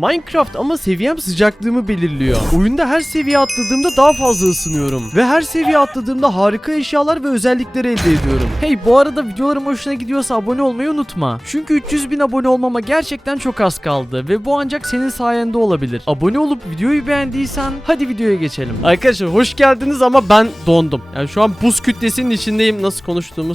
Minecraft ama seviyem sıcaklığımı belirliyor. Oyunda her seviye atladığımda daha fazla ısınıyorum. Ve her seviye atladığımda harika eşyalar ve özellikler elde ediyorum. Hey bu arada videolarım hoşuna gidiyorsa abone olmayı unutma. Çünkü 300 bin abone olmama gerçekten çok az kaldı. Ve bu ancak senin sayende olabilir. Abone olup videoyu beğendiysen hadi videoya geçelim. Arkadaşlar hoş geldiniz ama ben dondum. Yani şu an buz kütlesinin içindeyim. Nasıl konuştuğumu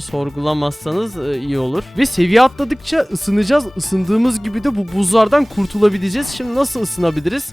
sorgulamazsanız e, iyi olur. Ve seviye atladıkça ısınacağız. Isındığımız gibi de bu buzlardan kurtulabileceğiz. Şimdi nasıl ısınabiliriz?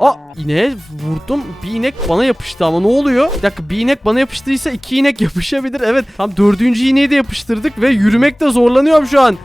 Aa ineğe vurdum. Bir inek bana yapıştı ama ne oluyor? Bir dakika bir inek bana yapıştıysa iki inek yapışabilir. Evet tam dördüncü ineği de yapıştırdık ve yürümekte zorlanıyorum şu an.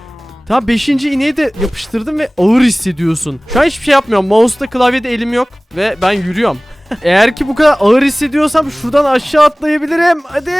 Tamam 5. ineği de yapıştırdım ve ağır hissediyorsun. Şu an hiçbir şey yapmıyorum. Mouse'da klavyede elim yok ve ben yürüyorum. Eğer ki bu kadar ağır hissediyorsam şuradan aşağı atlayabilirim. Hadi.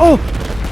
Oh.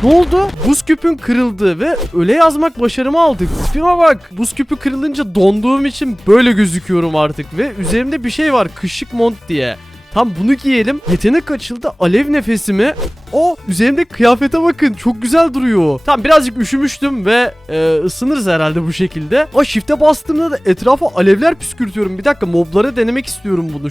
Ne oldu? Buz küpün kırıldı ve öyle yazmak başarımı aldık. Tipime bak. Buz küpü kırılınca donduğum için böyle gözüküyorum artık ve üzerimde bir şey var. Kışık mont diye. Tam bunu giyelim. Yetenek açıldı. Alev nefesimi. O üzerimde kıyafete bakın. Çok güzel duruyor. Tam birazcık üşümüştüm ve e, ısınırız herhalde bu şekilde. O shift'e bastığımda da etrafa alevler püskürtüyorum. Bir dakika moblara denemek istiyorum bunu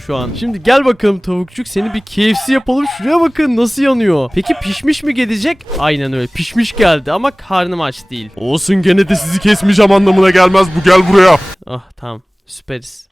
şu an. Şimdi gel bakalım tavukçuk seni bir KFC yapalım. Şuraya bakın nasıl yanıyor. Peki pişmiş mi gelecek? Aynen öyle. Pişmiş geldi ama karnım aç değil. Olsun gene de sizi kesmeyeceğim anlamına gelmez bu gel buraya. Ah tamam süperiz.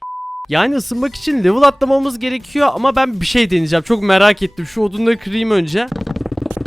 Yani ısınmak için level atlamamız gerekiyor ama ben bir şey deneyeceğim. Çok merak ettim. Şu odunları kırayım önce.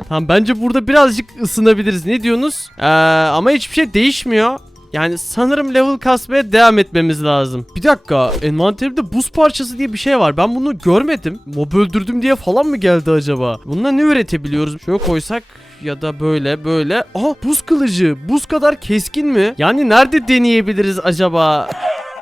Tamam bence burada birazcık ısınabiliriz. Ne diyorsunuz? Ee, ama hiçbir şey değişmiyor. Yani sanırım level kasmaya devam etmemiz lazım. Bir dakika. Envanterimde buz parçası diye bir şey var. Ben bunu görmedim. Mob öldürdüm diye falan mı geldi acaba? Bununla ne üretebiliyoruz? Şöyle koysak ya da böyle böyle. Aha buz kılıcı. Buz kadar keskin mi? Yani nerede deneyebiliriz acaba?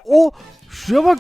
O Şuraya bak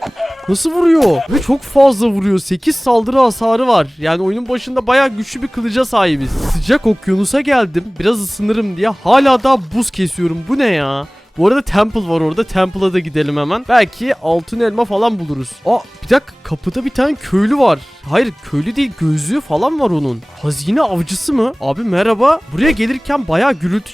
nasıl vuruyor ve çok fazla vuruyor 8 saldırı hasarı var yani oyunun başında bayağı güçlü bir kılıca sahibiz Sıcak okyanusa geldim biraz ısınırım diye hala daha buz kesiyorum bu ne ya bu arada Temple var orada. Temple'a da gidelim hemen. Belki altın elma falan buluruz. Aa bir dakika kapıda bir tane köylü var. Hayır köylü değil gözlüğü falan var onun. Hazine avcısı mı? Abi merhaba. Buraya gelirken bayağı gürültü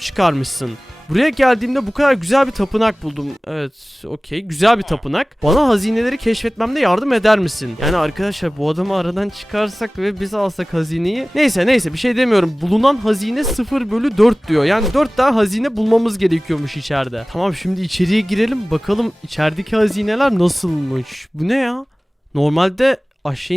çıkarmışsın. Buraya geldiğimde bu kadar güzel bir tapınak buldum. Evet, okey. Güzel bir tapınak. Bana hazineleri keşfetmemde yardım eder misin? Yani arkadaşlar bu adamı aradan çıkarsak ve biz alsak hazineyi. Neyse neyse bir şey demiyorum. Bulunan hazine 0 bölü 4 diyor. Yani 4 tane hazine bulmamız gerekiyormuş içeride. Tamam şimdi içeriye girelim. Bakalım içerideki hazineler nasılmış. Bu ne ya? Normalde aşağı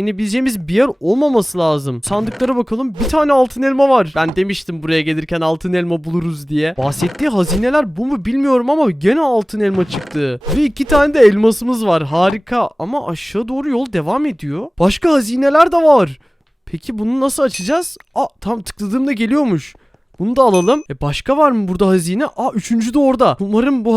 inebileceğimiz bir yer olmaması lazım. Sandıklara bakalım. Bir tane altın elma var. Ben demiştim buraya gelirken altın elma buluruz diye. Bahsettiği hazineler bu mu bilmiyorum ama gene altın elma çıktı. Ve iki tane de elmasımız var. Harika. Ama aşağı doğru yol devam ediyor. Başka hazineler de var. Peki bunu nasıl açacağız? Aa tam tıkladığımda geliyormuş. Bunu da alalım. E başka var mı burada hazine? Aa üçüncü de orada. Umarım bu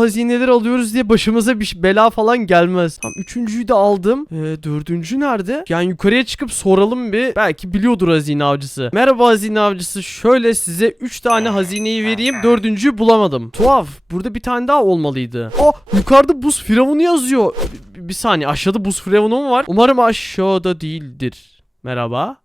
hazineleri alıyoruz diye başımıza bir bela falan gelmez. Tamam üçüncüyü de aldım. E, dördüncü nerede? Yani yukarıya çıkıp soralım bir. Belki biliyordur hazine avcısı. Merhaba hazine avcısı. Şöyle size üç tane hazineyi vereyim. Dördüncüyü bulamadım. Tuhaf. Burada bir tane daha olmalıydı. Aa yukarıda buz firavunu yazıyor. Bir, bir saniye aşağıda buz firavunu mu var? Umarım aşağıda değildir. Merhaba.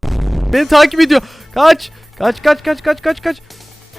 Beni takip ediyor. Kaç. Kaç kaç kaç kaç kaç kaç.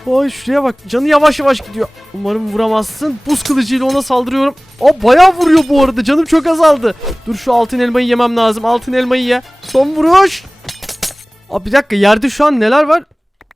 Ay şuraya bak canı yavaş yavaş gidiyor. Umarım vuramazsın. Buz kılıcıyla ona saldırıyorum. Aa bayağı vuruyor bu arada. Canım çok azaldı. Dur şu altın elmayı yemem lazım. Altın elmayı ye. Son vuruş. Aa bir dakika yerde şu an neler var?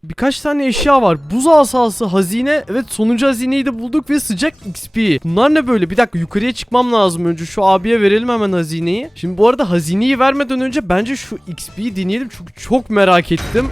Birkaç tane eşya var. Buz asası, hazine. Evet sonuncu hazineyi de bulduk ve sıcak XP. Bunlar ne böyle? Bir dakika yukarıya çıkmam lazım önce. Şu abiye verelim hemen hazineyi. Şimdi bu arada hazineyi vermeden önce bence şu XP'yi deneyelim. Çünkü çok merak ettim.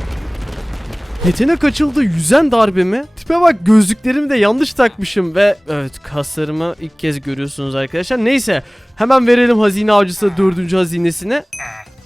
Yetenek açıldı yüzen darbemi. Tipe bak gözlüklerimi de yanlış takmışım ve evet kaslarımı ilk kez görüyorsunuz arkadaşlar. Neyse hemen verelim hazine avcısı dördüncü hazinesine.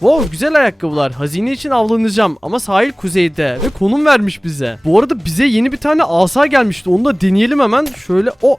Wow güzel ayakkabılar. Hazine için avlanacağım ama sahil kuzeyde ve konum vermiş bize. Bu arada bize yeni bir tane asa gelmişti. Onu da deneyelim hemen. Şöyle o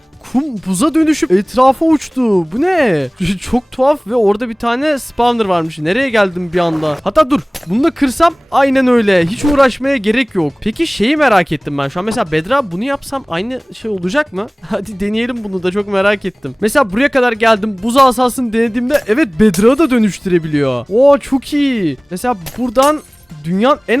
kum buza dönüşüp etrafa uçtu. Bu ne? Çok tuhaf ve orada bir tane spawner varmış. Nereye geldim bir anda? Hatta dur. Bunu da kırsam aynen öyle. Hiç uğraşmaya gerek yok. Peki şeyi merak ettim ben şu an. Mesela Bedra bunu yapsam aynı şey olacak mı? Hadi deneyelim bunu da çok merak ettim. Mesela buraya kadar geldim. Buz asasını denediğimde evet Bedra'yı da dönüştürebiliyor. Oo çok iyi. Mesela buradan dünyanın en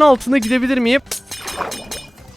altına gidebilir miyim?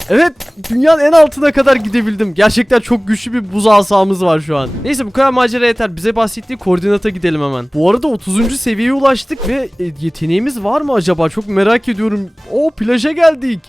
Evet dünyanın en altına kadar gidebildim. Gerçekten çok güçlü bir buz asamız var şu an. Neyse bu kadar macera yeter. Bize bahsettiği koordinata gidelim hemen. Bu arada 30. seviyeye ulaştık ve e, yeteneğimiz var mı acaba? Çok merak ediyorum. O plaja geldik.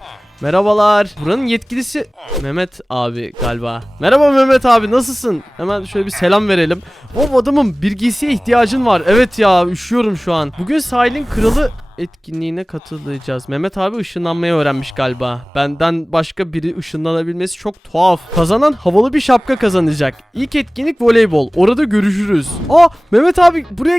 Merhabalar. Buranın yetkilisi Mehmet abi galiba. Merhaba Mehmet abi nasılsın? Hemen şöyle bir selam verelim. O adamın bir giysiye ihtiyacın var. Evet ya üşüyorum şu an. Bugün sahilin kralı etkinliğine katılacağız. Mehmet abi ışınlanmayı öğrenmiş galiba. Benden başka biri ışınlanabilmesi çok tuhaf. Kazanan havalı bir şapka kazanacak. İlk etkinlik voleybol. Orada görüşürüz. Aa Mehmet abi buraya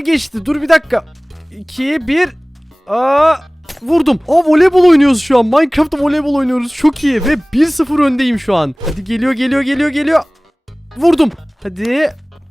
geçti. Dur bir dakika. 2 1 Aa Vurdum. Aa voleybol oynuyoruz şu an. Minecraft'ta voleybol oynuyoruz. Çok iyi ve 1-0 öndeyim şu an. Hadi geliyor geliyor geliyor geliyor. Vurdum. Hadi.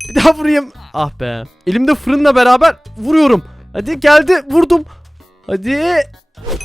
Bir daha vurayım. Ah be. Elimde fırınla beraber vuruyorum. Hadi geldi. Vurdum. Hadi.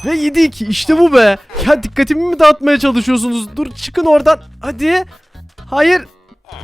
Ve 7-2. İşte bu be. Ya dikkatimi mi dağıtmaya çalışıyorsunuz? Dur çıkın oradan. Hadi. Hayır.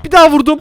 Bir daha vurdum.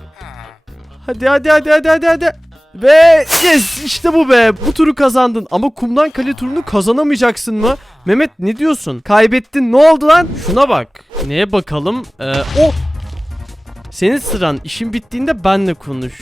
Hadi hadi hadi hadi hadi hadi. Ve yes işte bu be. Bu turu kazandın. Ama kumdan kale turunu kazanamayacaksın mı? Mehmet ne diyorsun? Kaybettin. Ne oldu lan? Şuna bak. Neye bakalım? Ee, o. Senin sıran. İşin bittiğinde benle konuş.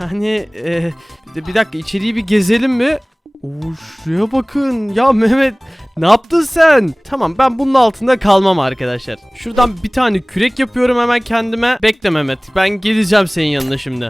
Yani e, bir dakika içeriği bir gezelim mi? Oo şuraya bakın. Ya Mehmet ne yaptın sen? Tamam ben bunun altında kalmam arkadaşlar. Şuradan bir tane kürek yapıyorum hemen kendime. Bekle Mehmet. Ben geleceğim senin yanına şimdi.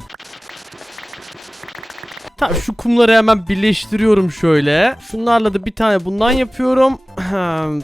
Tamam şu kumları hemen birleştiriyorum şöyle. Şunlarla da bir tane bundan yapıyorum.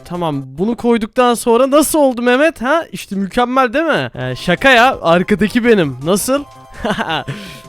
tamam bunu koyduktan sonra nasıl oldu Mehmet ha? İşte mükemmel değil mi? Ee, şaka ya arkadaki benim. Nasıl?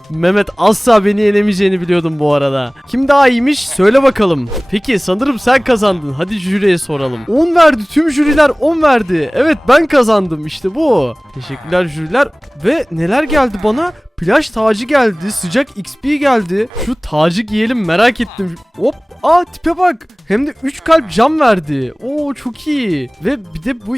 Mehmet asla beni yenemeyeceğini biliyordum bu arada. Kim daha iyiymiş? Söyle bakalım. Peki sanırım sen kazandın. Hadi jüriye soralım. 10 verdi. Tüm jüriler 10 verdi. Evet ben kazandım. İşte bu. Teşekkürler jüriler. Ve neler geldi bana? Plaj tacı geldi. Sıcak XP geldi. Şu tacı giyelim merak ettim. Hop. Aa tipe bak. Hem de 3 kalp cam verdi. Oo çok iyi. Ve bir de bu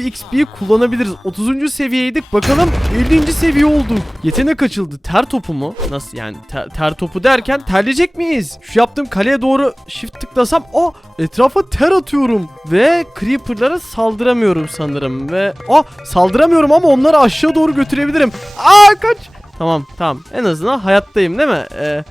XP'yi kullanabiliriz. 30. seviyeydik. Bakalım 50. seviye olduk. Yetenek açıldı. Ter topu mu? Nasıl yani? Ter, ter topu derken terleyecek miyiz? Şu yaptığım kaleye doğru shift tıklasam o etrafa ter atıyorum. Ve creeper'lara saldıramıyorum sanırım. Ve aa saldıramıyorum ama onları aşağı doğru götürebilirim. Aa kaç. Tamam tamam. En azından hayattayım değil mi? Ee,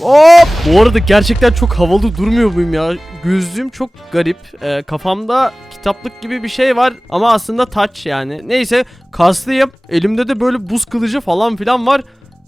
Hop! Bu arada gerçekten çok havalı durmuyor muyum ya? Gözlüğüm çok garip. Ee, kafamda kitaplık gibi bir şey var ama aslında taç yani. Neyse kaslıyım. Elimde de böyle buz kılıcı falan filan var.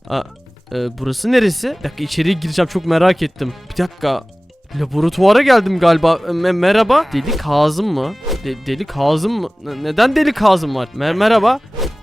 Aa, e, burası neresi? Bir dakika içeriye gireceğim çok merak ettim. Bir dakika. Laboratuvara geldim galiba. E, me- merhaba. Deli Kazım mı? De- deli Kazım mı? Ne- neden Deli Kazım var? Mer- merhaba.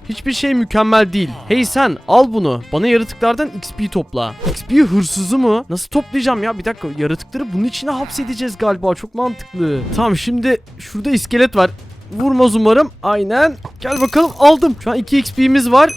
Hiçbir şey mükemmel değil. Hey sen al bunu. Bana yaratıklardan XP topla. XP hırsızı mı? Nasıl toplayacağım ya? Bir dakika yaratıkları bunun içine hapsedeceğiz galiba. Çok mantıklı. Tamam şimdi şurada iskelet var. Vurmaz umarım. Aynen. Gel bakalım aldım. Şu an 2 XP'miz var.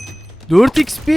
4 XP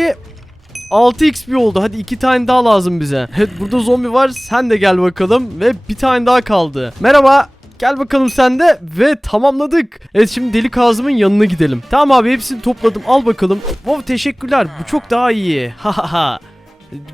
6 XP oldu. Hadi iki tane daha lazım bize. Evet burada zombi var. Sen de gel bakalım. Ve bir tane daha kaldı. Merhaba. Gel bakalım sen de ve tamamladık. Evet şimdi Deli Kazım'ın yanına gidelim. Tamam abi hepsini topladım al bakalım. Wow teşekkürler bu çok daha iyi. Ha ha ha.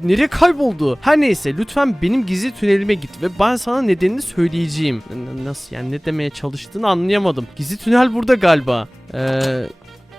Nereye kayboldu? Her neyse lütfen benim gizli tünelime git ve ben sana nedenini söyleyeceğim. N- Nasıl yani ne demeye çalıştığını anlayamadım. Gizli tünel burada galiba. Eee...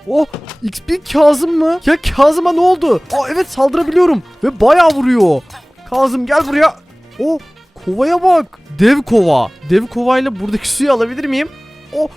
Oh XP Kazım mı? Ya Kazım'a ne oldu? Aa evet saldırabiliyorum ve bayağı vuruyor. Kazım gel buraya. Oh kovaya bak. Dev kova. Dev kovayla buradaki suyu alabilir miyim? Oh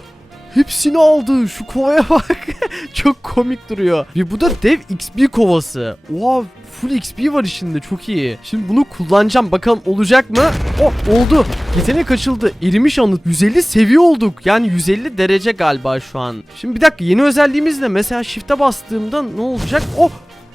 hepsini aldı. Şu kovaya bak. çok komik duruyor. Ve bu da dev XP kovası. Oha full XP var içinde çok iyi. Şimdi bunu kullanacağım bakalım olacak mı? Oh oldu. Yetenek açıldı. Erimiş anıt. 150 seviye olduk. Yani 150 derece galiba şu an. Şimdi bir dakika yeni özelliğimiz ne? Mesela shift'e bastığımda ne olacak? Oh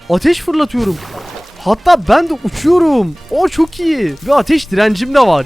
ateş fırlatıyorum. Hatta ben de uçuyorum. O çok iyi. Ve ateş direncim de var.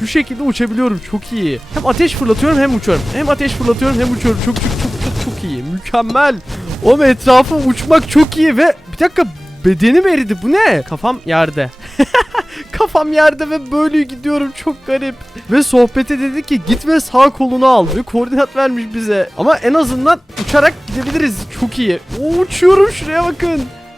Şu şekilde uçabiliyorum. Çok iyi. Hem ateş fırlatıyorum hem uçuyorum. Hem ateş fırlatıyorum hem uçuyorum. Çok çok çok çok çok iyi. Mükemmel. O etrafı uçmak çok iyi ve bir dakika bedenim eridi. Bu ne? Kafam yerde. Kafam yerde ve böyle gidiyorum çok garip. Ve sohbete dedi ki git ve sağ kolunu al ve koordinat vermiş bize. Ama en azından uçarak gidebiliriz. Çok iyi. Oo, uçuyorum şuraya bakın.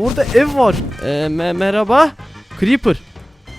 Orada ev var. Ee, me- merhaba. Creeper.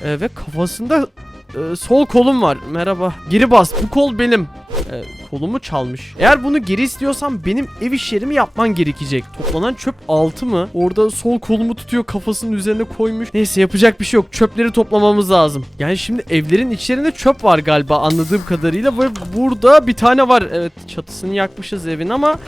Ee, ve kafasında e, sol kolum var. Merhaba. Geri bas. Bu kol benim. Ee, kolumu çalmış. Eğer bunu geri istiyorsam benim ev işlerimi yapman gerekecek. Toplanan çöp 6 mı? Orada sol kolumu tutuyor kafasının üzerine koymuş. Neyse yapacak bir şey yok. Çöpleri toplamamız lazım. Yani şimdi evlerin içlerinde çöp var galiba anladığım kadarıyla. Ve burada bir tane var. Evet çatısını yakmışız evin ama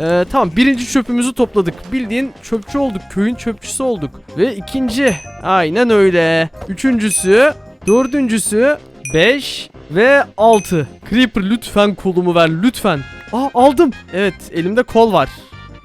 ee, tamam birinci çöpümüzü topladık. Bildiğin çöpçü olduk. Köyün çöpçüsü olduk. Ve ikinci. Aynen öyle. Üçüncüsü. Dördüncüsü. Beş. Ve altı. Creeper lütfen kolumu ver lütfen. Aa aldım. Evet elimde kol var.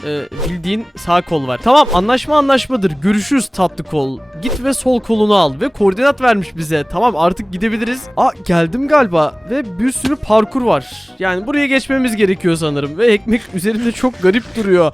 Ee, bildiğin sağ kol var. Tamam anlaşma anlaşmadır. Görüşürüz tatlı kol. Git ve sol kolunu al ve koordinat vermiş bize. Tamam artık gidebiliriz. Aa geldim galiba ve bir sürü parkur var. Yani buraya geçmemiz gerekiyor sanırım ve ekmek üzerinde çok garip duruyor.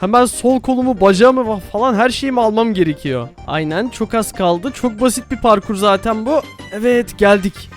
Hemen sol kolumu, bacağımı falan her şeyimi almam gerekiyor. Aynen çok az kaldı. Çok basit bir parkur zaten bu. Evet geldik.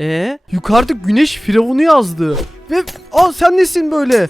E yukarıda güneş firavunu yazdı. Ve aa sen nesin böyle?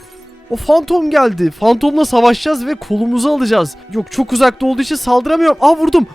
O fantom geldi. Fantomla savaşacağız ve kolumuzu alacağız. Yok çok uzakta olduğu için saldıramıyorum. Aa vurdum.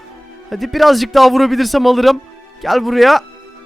Hadi birazcık daha vurabilirsem alırım. Gel buraya.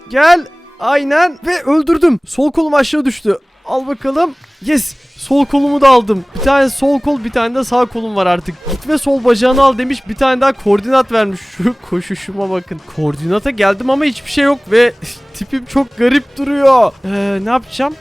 Gel. Aynen. Ve öldürdüm. Sol kolum aşağı düştü. Al bakalım. Yes. Sol kolumu da aldım. Bir tane sol kol bir tane de sağ kolum var artık. Git ve sol bacağını al demiş. Bir tane daha koordinat vermiş. Şu koşuşuma bakın. Koordinata geldim ama hiçbir şey yok ve tipim çok garip duruyor. Ee, ne yapacağım?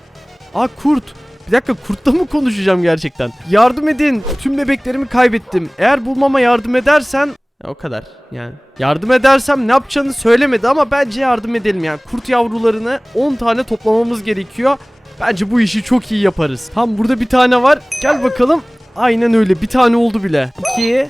Aa kurt. Bir dakika kurtla mı konuşacağım gerçekten? Yardım edin. Tüm bebeklerimi kaybettim. Eğer bulmama yardım edersen o kadar yani. Yardım edersem ne yapacağını söylemedi ama bence yardım edelim yani. Kurt yavrularını 10 tane toplamamız gerekiyor. Bence bu işi çok iyi yaparız. Tam burada bir tane var. Gel bakalım. Aynen öyle. Bir tane oldu bile. 2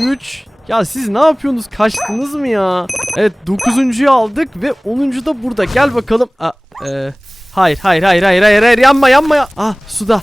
3 ya siz ne yapıyorsunuz? Kaçtınız mı ya? Evet 9.'yu aldık ve 10. da burada. Gel bakalım. Aa, e, hayır hayır hayır hayır hayır hayır yanma yanma ya. Ah suda.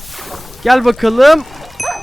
Gel bakalım.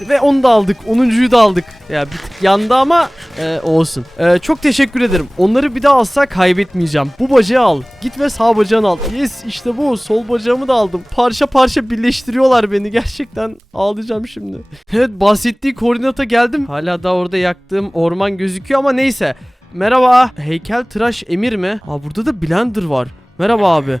Ve onu da aldık. 10.yu da aldık. Ya bir tık yandı ama e, olsun. E, çok teşekkür ederim. Onları bir daha alsa kaybetmeyeceğim. Bu bacağı al. Git ve sağ bacağını al. Yes işte bu. Sol bacağımı da aldım. Parça parça birleştiriyorlar beni. Gerçekten ağlayacağım şimdi. Evet bahsettiği koordinata geldim. Hala da orada yaktığım orman gözüküyor ama neyse. Merhaba. Heykel tıraş emir mi? Aa burada da blender var. Merhaba abi.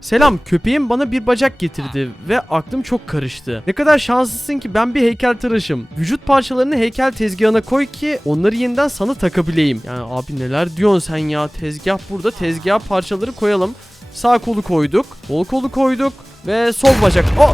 Selam. Köpeğim bana bir bacak getirdi ve aklım çok karıştı. Ne kadar şanslısın ki ben bir heykel tıraşım. Vücut parçalarını heykel tezgahına koy ki onları yeniden sana takabileyim. Yani abi neler diyorsun sen ya? Tezgah burada. Tezgah parçaları koyalım. Sağ kolu koyduk. Sol kolu koyduk. Ve sol bacak. Aa!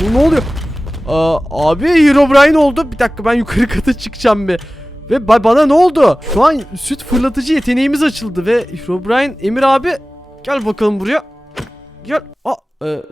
Bu ne oluyor? Aa, abi Herobrine oldu. Bir dakika ben yukarı kata çıkacağım bir. Ve ba- bana ne oldu? Şu an süt fırlatıcı yeteneğimiz açıldı ve Herobrine Emir abi gel bakalım buraya. Gel. Aa, e, e,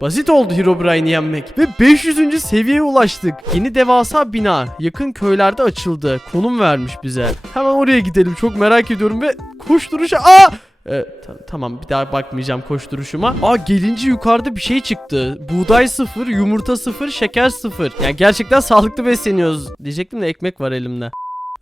basit oldu Herobrine'i yenmek. Ve 500. seviyeye ulaştık. Yeni devasa bina yakın köylerde açıldı. Konum vermiş bize. Hemen oraya gidelim. Çok merak ediyorum ve koşturuşa. Aa! E, ta- tamam bir daha bakmayacağım koşturuşuma. Aa gelince yukarıda bir şey çıktı. Buğday sıfır, yumurta sıfır, şeker sıfır. Yani gerçekten sağlıklı besleniyoruz. Diyecektim de ekmek var elimde.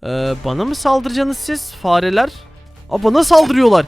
Ee, bana mı saldıracaksınız siz fareler? Aa bana saldırıyorlar.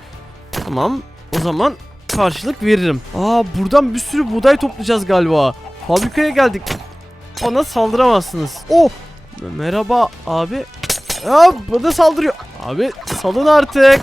Tamam o zaman karşılık veririm. Aa buradan bir sürü buğday toplayacağız galiba. Fabrikaya geldik. Bana saldıramazsınız. Oh merhaba abi. Aa bana saldırıyor. Abi salın artık.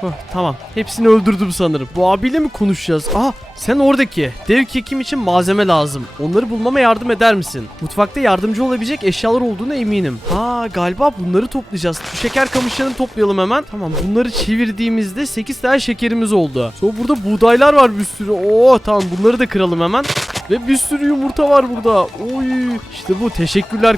Hah, tamam. Hepsini öldürdüm sanırım. Bu abiyle mi konuşacağız? Aa sen oradaki. Dev kekim için malzeme lazım. Onları bulmama yardım eder misin? Mutfakta yardımcı olabilecek eşyalar olduğuna eminim. Ha galiba bunları toplayacağız. Şu şeker kamışlarını toplayalım hemen. Tamam bunları çevirdiğimizde 8 tane şekerimiz oldu. Sonra burada buğdaylar var bir sürü. Oo tamam bunları da kıralım hemen. Ve bir sürü yumurta var burada. Oy. İşte bu. Teşekkürler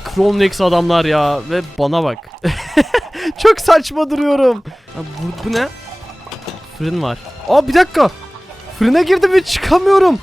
Chromnex adamlar ya. Ve bana bak. Çok saçma duruyorum. Ha, bu, bu ne? Fırın var. Aa bir dakika. Fırına girdim ve çıkamıyorum.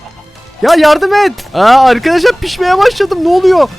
Ya yardım et. Aa arkadaşlar pişmeye başladım. Ne oluyor?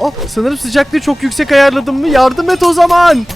Aa sanırım sıcaklığı çok yüksek ayarladım mı? Yardım et o zaman.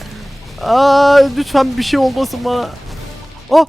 Aa lütfen bir şey olmasın bana. Aa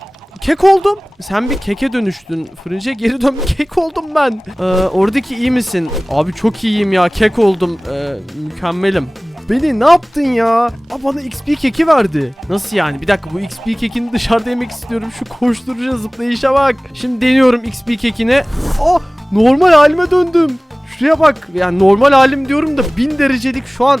kek oldum. Sen bir keke dönüştün. Fırıncıya geri dön. Kek oldum ben. Ee, oradaki iyi misin? Abi çok iyiyim ya. Kek oldum. Ee, mükemmelim. Beni ne yaptın ya? Aa, bana XP keki verdi. Nasıl yani? Bir dakika bu XP kekini dışarıda yemek istiyorum. Şu koşturucu zıplayışa bak. Şimdi deniyorum XP kekini. Aa normal halime döndüm. Şuraya bak. Yani normal halim diyorum da 1000 derecelik şu an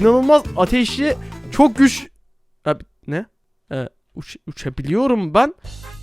inanılmaz ateşli. Çok güç. Abi, ne? Ee, uç- uçabiliyorum ben.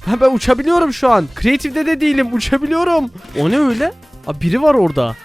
Ha ben uçabiliyorum şu an. Creative'de de değilim. Uçabiliyorum. O ne öyle? Aa, biri var orada.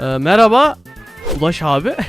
Ee, merhaba. Ulaş abi.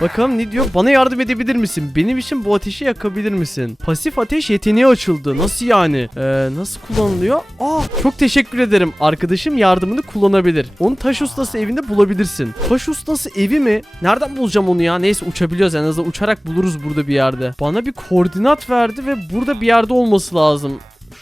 Bakalım ne diyor? Bana yardım edebilir misin? Benim için bu ateşi yakabilir misin? Pasif ateş yeteneği açıldı. Nasıl yani? Ee, nasıl kullanılıyor? Aa, çok teşekkür ederim. Arkadaşım yardımını kullanabilir. Onu taş ustası evinde bulabilirsin. Taş ustası evi mi? Nereden bulacağım onu ya? Neyse uçabiliyoruz en azından uçarak buluruz burada bir yerde. Bana bir koordinat verdi ve burada bir yerde olması lazım.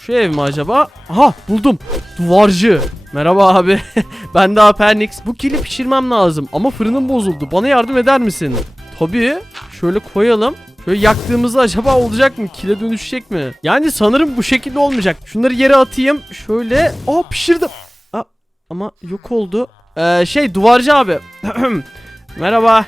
Şu ev mi acaba? Aha buldum. Duvarcı. Merhaba abi. ben daha Pernix. Bu kili pişirmem lazım ama fırınım bozuldu. Bana yardım eder misin? Tabii. Şöyle koyalım. Şöyle yaktığımızda acaba olacak mı? Kile dönüşecek mi? Yani sanırım bu şekilde olmayacak. Şunları yere atayım. Şöyle. Aa pişirdim. Aa, ama yok oldu. Ee, şey duvarcı abi. Merhaba.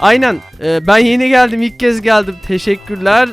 Aynen. Ee, ben yeni geldim. ilk kez geldim. Teşekkürler.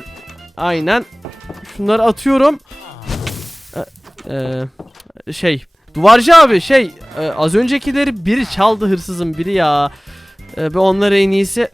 Aynen. Şunları atıyorum. Ee, e, şey duvarcı abi şey e, az öncekileri biri çaldı hırsızın biri ya. E, ben onları en iyisi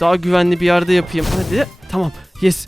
daha güvenli bir yerde yapayım. Hadi tamam yes.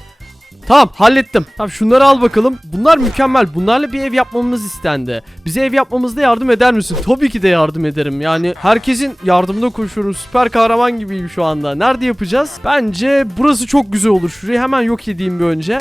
Tamam hallettim. Tamam şunları al bakalım. Bunlar mükemmel. Bunlarla bir ev yapmamız istendi. Bize ev yapmamızda yardım eder misin? Tabii ki de yardım ederim. Yani herkesin yardımına koşuyorum. Süper kahraman gibiyim şu anda. Nerede yapacağız? Bence burası çok güzel olur. Şurayı hemen yok edeyim bir önce.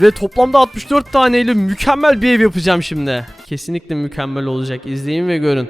Ve toplamda 64 taneyle mükemmel bir ev yapacağım şimdi. Kesinlikle mükemmel olacak. İzleyin ve görün.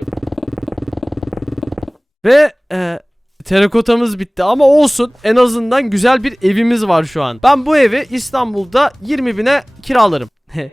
Ve e, terakotamız bitti ama olsun. En azından güzel bir evimiz var şu an. Ben bu evi İstanbul'da 20 bine kiralarım.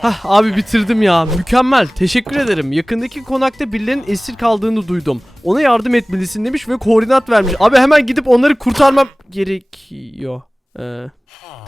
Hah abi bitirdim ya. Mükemmel. Teşekkür ederim. Yakındaki konakta birilerinin esir kaldığını duydum. Ona yardım etmelisin demiş ve koordinat vermiş. Abi hemen gidip onları kurtarmam gerekiyor. Ee,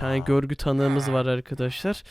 tane görgü tanığımız var arkadaşlar.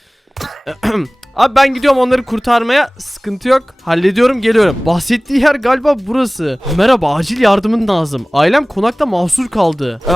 Abi ben gidiyorum onları kurtarmaya. Sıkıntı yok. Hallediyorum geliyorum. Bahsettiği yer galiba burası. Merhaba acil yardımın lazım. Ailem konakta mahsur kaldı. Ee,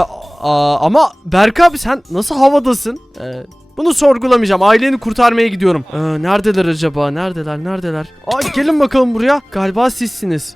ama Berk abi sen nasıl havadasın? Ee, bunu sorgulamayacağım. Aileni kurtarmaya gidiyorum. Ee, neredeler acaba? Neredeler? Neredeler? Aa, gelin bakalım buraya. Galiba sizsiniz.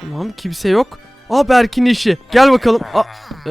Tamam kimse yok. Aa Berk'in işi. Gel bakalım. Aa, e,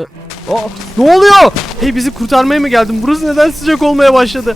aa, ne oluyor? Hey bizi kurtarmaya mı geldin? Burası neden sıcak olmaya başladı?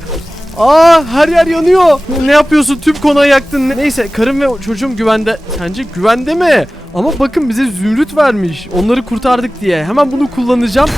Aa her yer yanıyor. Ne yapıyorsun? Tüm konağı yaktın. Ne- Neyse karım ve çocuğum güvende. Sence güvende mi? Ama bakın bize zümrüt vermiş. Onları kurtardık diye. Hemen bunu kullanacağım.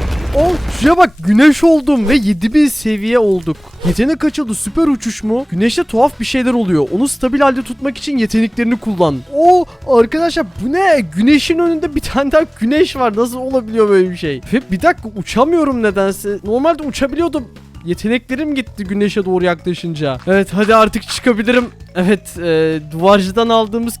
Oh şuraya bak güneş oldum ve 7000 seviye olduk. Yetenek açıldı süper uçuş mu? Güneşte tuhaf bir şeyler oluyor. Onu stabil halde tutmak için yeteneklerini kullan. Oo arkadaşlar bu ne? Güneşin önünde bir tane daha güneş var. Nasıl olabiliyor böyle bir şey? Ve bir dakika uçamıyorum nedense. Normalde uçabiliyordum. Yeteneklerim gitti güneşe doğru yaklaşınca. Evet hadi artık çıkabilirim. Evet e, duvarcıdan aldığımız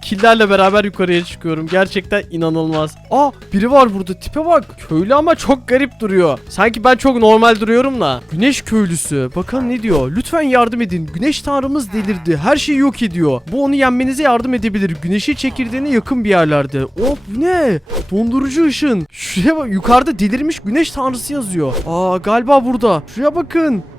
killerle beraber yukarıya çıkıyorum. Gerçekten inanılmaz. Aa biri var burada tipe bak. Köylü ama çok garip duruyor. Sanki ben çok normal duruyorum da. Güneş köylüsü. Bakalım ne diyor. Lütfen yardım edin. Güneş tanrımız delirdi. Her şeyi yok ediyor. Bu onu yenmenize yardım edebilir. Güneşi çekirdeğine yakın bir yerlerde. Oh ne? Dondurucu ışın. Şuraya bak yukarıda delirmiş güneş tanrısı yazıyor. Aa galiba burada. Şuraya bakın.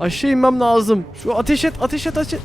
Aşağı inmem lazım. Şu ateş et ateş et ateş et.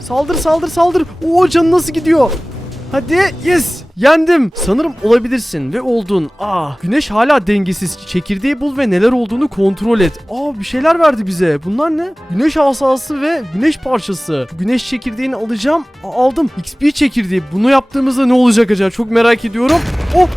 Saldır saldır saldır. Oo canı nasıl gidiyor? Hadi yes yendim. Sanırım olabilirsin ve oldun. Ah güneş hala dengesiz. Çekirdeği bul ve neler olduğunu kontrol et. Aa bir şeyler verdi bize. Bunlar ne? Güneş asası ve güneş parçası. Güneş çekirdeğini alacağım. Aa, aldım. XP çekirdeği. Bunu yaptığımızda ne olacak acaba? Çok merak ediyorum. Oh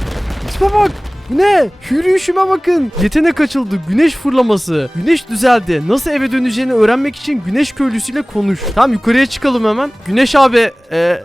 tipe bak. Bu ne? Yürüyüşüme bakın. Yetenek açıldı. Güneş fırlaması. Güneş düzeldi. Nasıl eve döneceğini öğrenmek için güneş köylüsüyle konuş. Tamam yukarıya çıkalım hemen. Güneş abi e,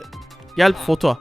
gel foto.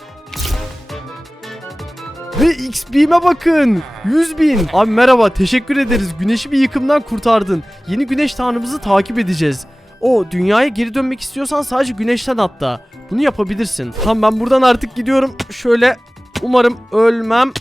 Ve XP'me bakın. 100 bin. Abi merhaba teşekkür ederiz. Güneşi bir yıkımdan kurtardın. Yeni güneş tanrımızı takip edeceğiz. O dünyaya geri dönmek istiyorsan sadece güneşten atla. Bunu yapabilirsin. Tamam ben buradan artık gidiyorum. Şöyle umarım ölmem.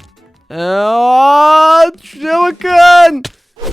Şuraya bakın.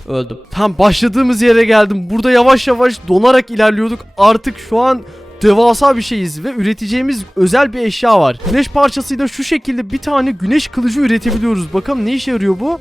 Öldüm. Tam başladığımız yere geldim. Burada yavaş yavaş donarak ilerliyorduk. Artık şu an devasa bir şeyiz ve üreteceğimiz özel bir eşya var. Güneş parçasıyla şu şekilde bir tane güneş kılıcı üretebiliyoruz. Bakalım ne işe yarıyor bu?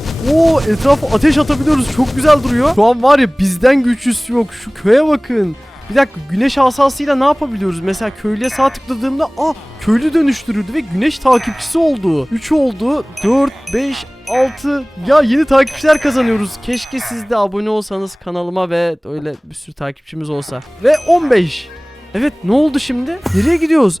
Oo etrafa ateş atabiliyoruz. Çok güzel duruyor. Şu an var ya bizden güçlüsü yok. Şu köye bakın. Bir dakika güneş asasıyla ne yapabiliyoruz? Mesela köylüye sağ tıkladığımda ah köylü dönüştürüldü ve güneş takipçisi oldu. 3 oldu. 4, 5, 6. Ya yeni takipçiler kazanıyoruz. Keşke siz de abone olsanız kanalıma ve öyle bir sürü takipçimiz olsa. Ve 15. Evet ne oldu şimdi? Nereye gidiyoruz?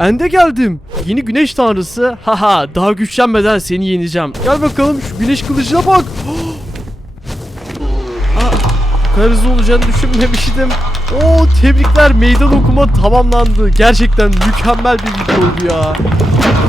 Ende geldim. Yeni güneş tanrısı. Haha daha güçlenmeden seni yeneceğim. Gel bakalım şu güneş kılıcına bak. Aa, bu kadar hızlı olacağını düşünmemiştim. Oo tebrikler meydan okuma tamamlandı. Gerçekten mükemmel bir video oldu ya.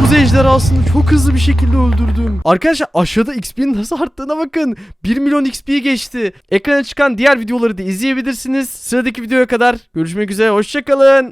Buz ejderhasını çok hızlı bir şekilde öldürdüm. Arkadaşlar aşağıda XP'nin nasıl arttığına bakın. 1 milyon XP'yi geçti. Ekrana çıkan diğer videoları da izleyebilirsiniz. Sıradaki videoya kadar görüşmek üzere. Hoşçakalın.